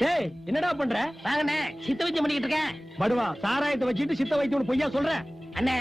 டேய் என்னடா பண்ற? வாங்கண்ணே சித்த வைத்தியம் பண்ணிக்கிட்டு இருக்கேன். படுவா சாராயத்தை வச்சிட்டு சித்த வைத்தியம் பொய்யா சொல்ற? அண்ணே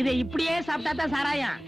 இதை இப்படியே சாப்பிட்டா தான் சாராயம்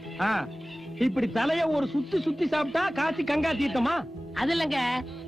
இப்படி தலைய ஒரு சுத்தி சுத்தி சாப்பிட்டா காய்ச்சி கங்கா தீர்த்தமா? அது இல்லங்க.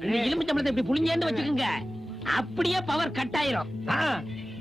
இந்த எலுமிச்சம்பழத்தை இப்படி புளிஞ்சேன்னு வச்சுக்கோங்க. அப்படியே பவர் கட் ஆயிரும்.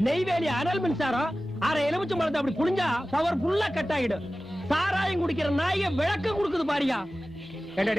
நெய்வேலி அனல் மின்சாரம் அரை எலுமிச்சம் பழத்தை அப்படி புழிஞ்சா பவர் ஃபுல்லா கட் ஆயிடும். சாராயம் குடிக்கிற நாய விளக்கம் கொடுக்குது பாரியா.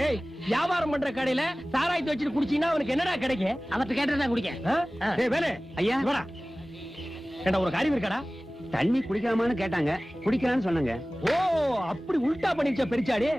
டேய் வியாபாரம் பண்ற கடையில சாராயத்தை வச்சுட்டு குடிச்சீங்கன்னா அவனுக்கு என்னடா கிடைக்கும் அவர்கிட்ட கேட்டு தான் குடிக்க வேலு ஐயா. வாடா. ஏண்டா ஒரு அறிவு இருக்காடா? தண்ணி குடிக்கலாமான்னு கேட்டாங்க. குடிக்கலாம்னு சொன்னாங்க. ஓ அப்படி உல்டா பண்ணிச்ச பெரிச்சாளி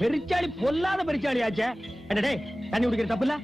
பெரிச்சாளி பொல்லாத பெரிச்சாளி ஆச்சே. என்ன டேய் தண்ணி குடிக்கிற தப்பு இல்ல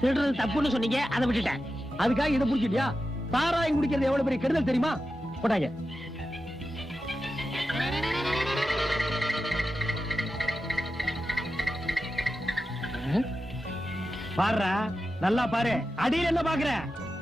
திருடுறது தப்புன்னு சொன்னீங்க அதை விட்டுட்டேன். அதுக்காக இதை புடிச்சிட்டியா? சாராயம் குடிக்கிறது எவ்வளவு பெரிய கெடுதல் தெரியுமா? போட்டாங்க. பாருடா நல்லா பாரு. அடியில என்ன பாக்குற?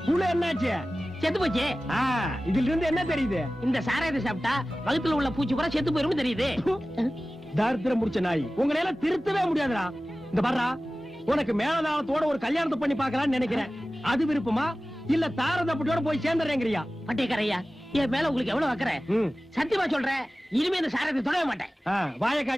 உள்ள என்னாச்சு? செத்து போச்சு. ஆ, இதுல இருந்து என்ன தெரியுது? இந்த சாராயத்தை சாப்பிட்டா வகுத்துல உள்ள பூச்சி பூரா செத்து போயிரும்னு தெரியுது. தரித்திரம் முடிச்ச நாய். உங்களை எல்லாம் திருத்தவே முடியாதுடா. இந்த பாருடா உனக்கு மேலதாளத்தோட ஒரு கல்யாணத்தை பண்ணி பார்க்கலாம்னு நினைக்கிறேன். அது விருப்பமா? இல்ல தாரதப்பட்டியோட போய் சேர்ந்துறேங்கிறியா பட்டேக்கரையா என் மேல உங்களுக்கு எவ்வளவு வைக்கிறேன் சத்தியமா சொல்றேன் இனிமே இந்த சாராயத்தை தொடவே மாட்டேன். ஆ, வாயை காட்டி